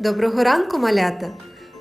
Доброго ранку, малята!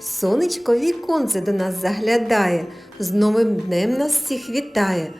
Сонечко віконце до нас заглядає, з новим днем нас всіх вітає.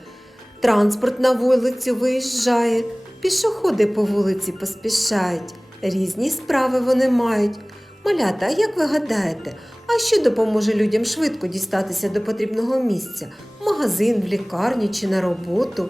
Транспорт на вулицю виїжджає, пішоходи по вулиці поспішають, різні справи вони мають. Малята, а як ви гадаєте, а що допоможе людям швидко дістатися до потрібного місця? В магазин, в лікарню чи на роботу?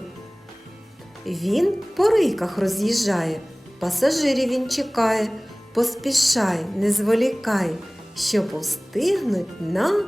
Він по рейках роз'їжджає, пасажирів він чекає. Поспішай, не зволікай, щоб устигнуть на.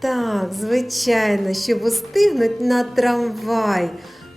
Так, звичайно, щоб устигнуть на трамвай.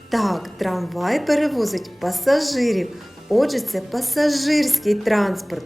Так, трамвай перевозить пасажирів. Отже, це пасажирський транспорт.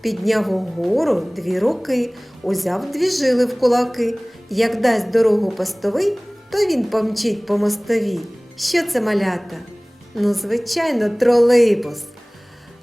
Підняв угору дві руки, узяв дві жили в кулаки. Як дасть дорогу постовий, то він помчить по мостовій. Що це малята? Ну, звичайно, тролейбус.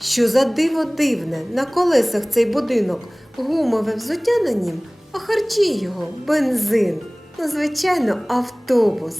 Що за диво дивне, на колесах цей будинок, гумове взуття на нім, а харчі його бензин. Ну, звичайно, автобус.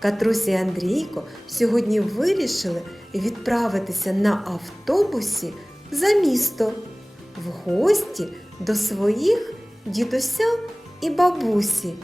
Катруся і Андрійко сьогодні вирішили відправитися на автобусі за місто в гості до своїх дідуся і бабусі,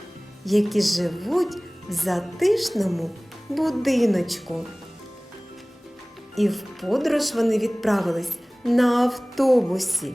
які живуть в затишному будиночку. І в подорож вони відправились на автобусі.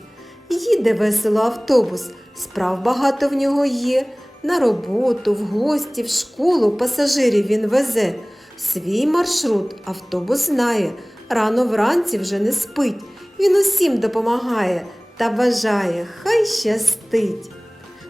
Їде весело автобус, справ багато в нього є. На роботу, в гості, в школу пасажирів він везе. Свій маршрут автобус знає, рано вранці вже не спить. Він усім допомагає та бажає, хай щастить.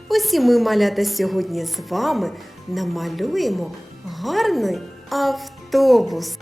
Ось і ми, малята, сьогодні з вами намалюємо гарний автобус.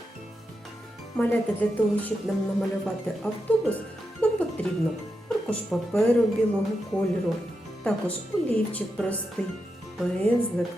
Малята для того, щоб нам намалювати автобус, нам потрібно аркуш паперу білого кольору, також олівчик простий, пензлик,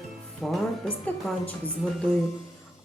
фарби, стаканчик з водою,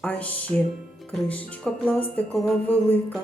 а ще кришечка пластикова велика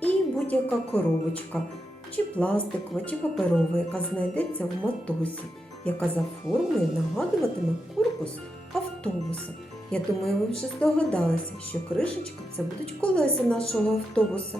і будь-яка коробочка, чи пластикова, чи паперова, яка знайдеться в мотузі, яка за формою нагадуватиме корпус автобуса. Я думаю, ви вже здогадалися, що кришечка це будуть колеса нашого автобуса.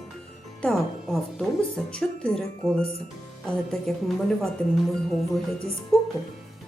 Так, у автобуса чотири колеса, але так як ми малюватимемо його у вигляді збоку,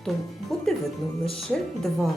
то буде видно лише два.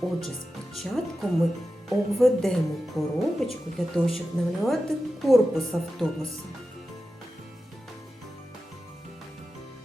Отже, спочатку ми обведемо коробочку для того, щоб намалювати корпус автобуса.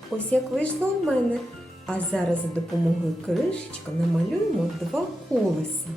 Ось як вийшло в мене. А зараз за допомогою кришечка намалюємо два колеса.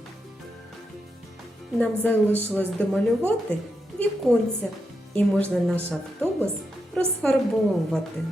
Нам залишилось домалювати віконця і можна наш автобус розфарбовувати.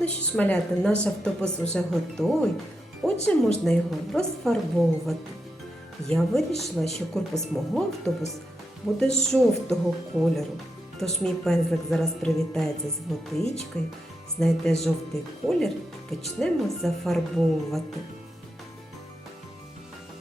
Ну що ж, малята, наш автобус вже готовий, отже, можна його розфарбовувати. Я вирішила, що корпус мого автобуса буде жовтого кольору. Тож мій пензлик зараз привітається з водичкою знайде жовтий колір і почнемо зафарбовувати.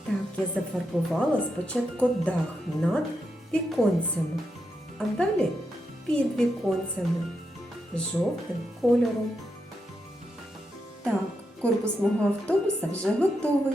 Так, я зафарбувала спочатку дах над віконцями, а далі під віконцями жовтим кольором. Так, корпус мого автобуса вже готовий.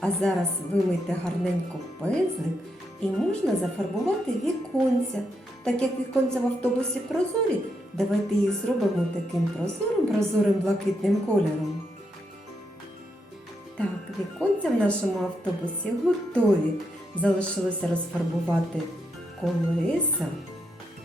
А зараз вимийте гарненько пензлик і можна зафарбувати віконця. Так як віконця в автобусі прозорі, давайте їх зробимо таким прозорим, прозорим блакитним кольором. Так, віконця в нашому автобусі готові. Залишилося розфарбувати колеса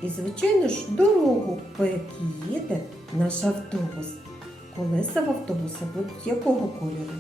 і, звичайно ж, дорогу, по якій їде наш автобус. Колеса в автобуса будуть якого кольору?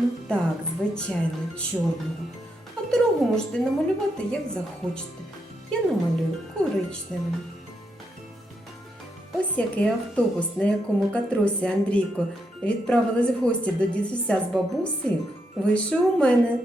Ну так, звичайно, чорного. А дорогу можете намалювати, як захочете. Я намалюю коричневим. Ось який автобус, на якому Катруся і Андрійко відправились в гості до дідуся з бабусею, вийшов у мене.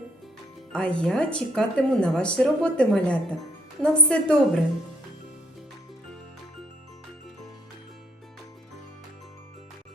А я чекатиму на ваші роботи, малята. На все добре!